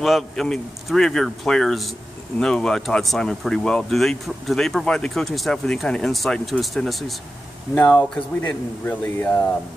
well, I mean, three of your players know uh, Todd Simon pretty well. Do they do they provide the coaching staff with any kind of insight into his tendencies? No, because we didn't really um,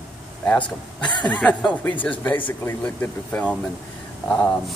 ask him. Okay. we just basically looked at the film and. Um,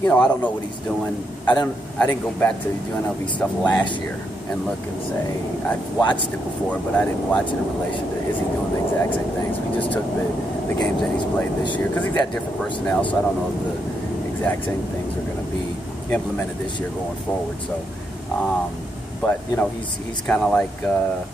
you know, I don't know what he's doing. I don't. I didn't go back to the UNLV stuff last year and look and say I've watched it before, but I didn't watch it in relation to is he doing the exact same things. We just took the the games that he's played this year because he's got different personnel, so I don't know if the exact same things are going to be implemented this year going forward. So, um, but you know, he's he's kind of like uh,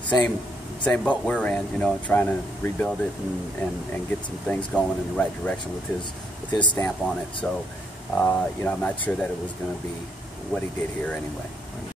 same same boat we're in, you know, trying to rebuild it and, and, and get some things going in the right direction with his with his stamp on it. So uh, you know, I'm not sure that it was going to be what he did here anyway.